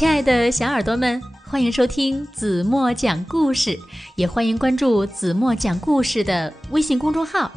亲爱的小耳朵们，欢迎收听子墨讲故事，也欢迎关注子墨讲故事的微信公众号。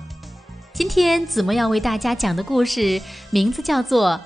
今天子墨要为大家讲的故事名字叫做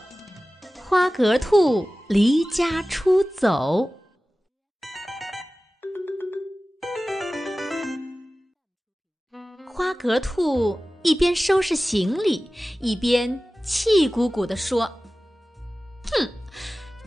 《花格兔离家出走》。花格兔一边收拾行李，一边气鼓鼓地说：“哼！”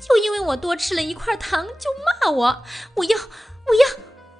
就因为我多吃了一块糖，就骂我！我要，我要，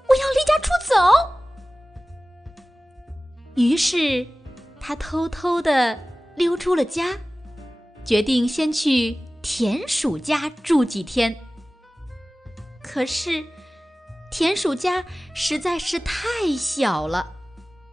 我要离家出走。于是，他偷偷的溜出了家，决定先去田鼠家住几天。可是，田鼠家实在是太小了，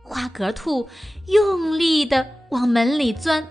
花格兔用力的往门里钻，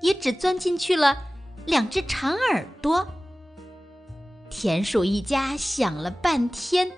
也只钻进去了两只长耳朵。田鼠一家想了半天，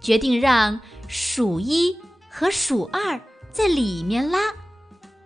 决定让鼠一和鼠二在里面拉，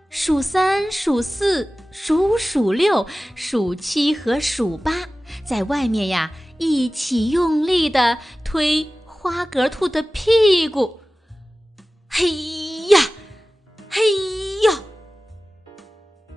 鼠三、鼠四、鼠五、鼠六、鼠七和鼠八在外面呀一起用力的推花格兔的屁股。嘿呀，嘿呀！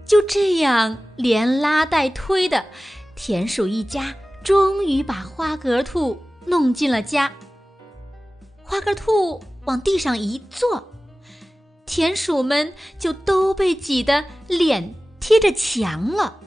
就这样连拉带推的，田鼠一家。终于把花格兔弄进了家。花格兔往地上一坐，田鼠们就都被挤得脸贴着墙了。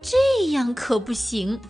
这样可不行，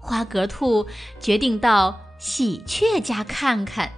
花格兔决定到喜鹊家看看。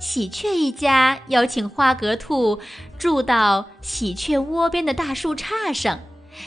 喜鹊一家邀请花格兔住到喜鹊窝边的大树杈上，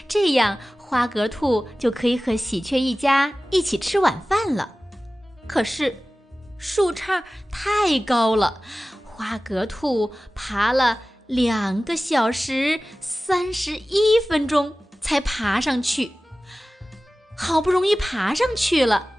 这样。花格兔就可以和喜鹊一家一起吃晚饭了。可是，树杈太高了，花格兔爬了两个小时三十一分钟才爬上去。好不容易爬上去了，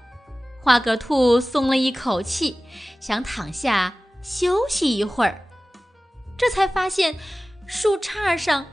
花格兔松了一口气，想躺下休息一会儿，这才发现树杈上。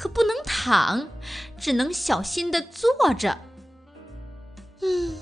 可不能躺，只能小心的坐着。嗯，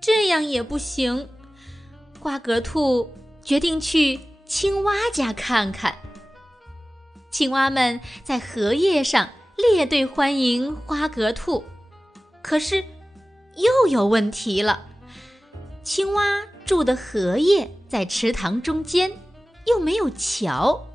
这样也不行。花格兔决定去青蛙家看看。青蛙们在荷叶上列队欢迎花格兔，可是又有问题了。青蛙住的荷叶在池塘中间，又没有桥。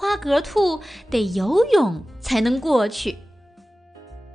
花格兔得游泳才能过去。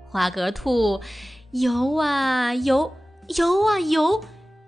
花格兔游啊游，游啊游，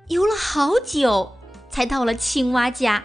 游了好久，才到了青蛙家。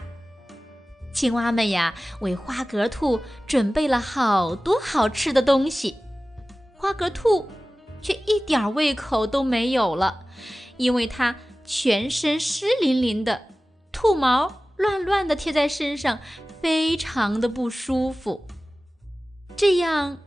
青蛙们呀，为花格兔准备了好多好吃的东西，花格兔却一点胃口都没有了，因为它全身湿淋淋的，兔毛乱乱的贴在身上。非常的不舒服，这样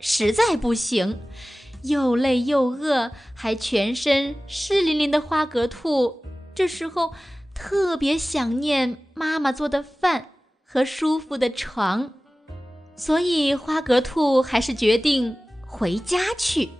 实在不行。又累又饿，还全身湿淋淋的花格兔，这时候特别想念妈妈做的饭和舒服的床，所以花格兔还是决定回家去。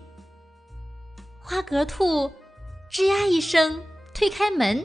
花格兔吱呀一声推开门，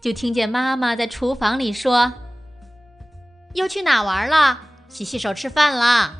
就听见妈妈在厨房里说。又去哪玩了？洗洗手，吃饭啦！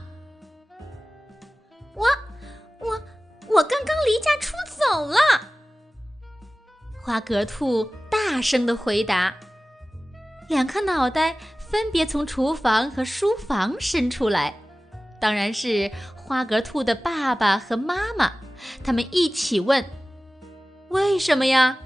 我、我、我刚刚离家出走了。花格兔大声的回答。两颗脑袋分别从厨房和书房伸出来，当然是花格兔的爸爸和妈妈。他们一起问：“为什么呀？”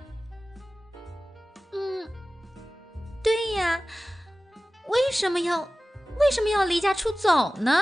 嗯，对呀。为什么要为什么要离家出走呢？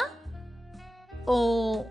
哦，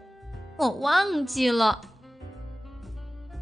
我忘记了。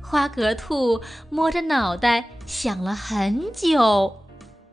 花格兔摸着脑袋想了很久，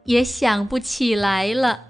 也想不起来了。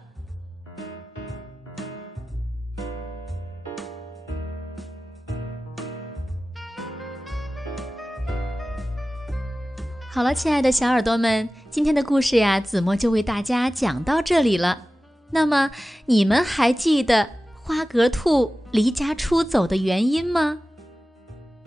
好了，亲爱的小耳朵们，今天的故事呀，子墨就为大家讲到这里了。那么，你们还记得花格兔离家出走的原因吗？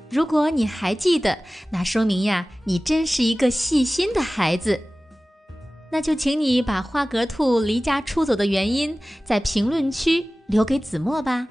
如果你还记得，那说明呀，你真是一个细心的孩子。那就请你把花格兔离家出走的原因在评论区留给子墨吧。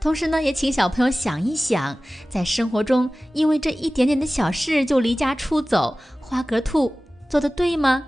同时呢，也请小朋友想一想，在生活中因为这一点点的小事就离家出走，花格兔做的对吗？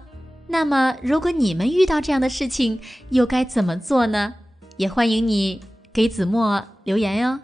那么，如果你们遇到这样的事情，又该怎么做呢？也欢迎你给子墨留言哟。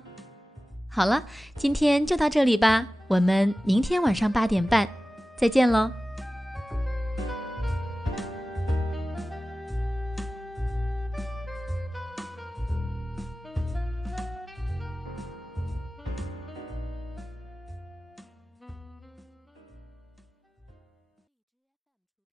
好了，今天就到这里吧，我们明天晚上八点半再见喽。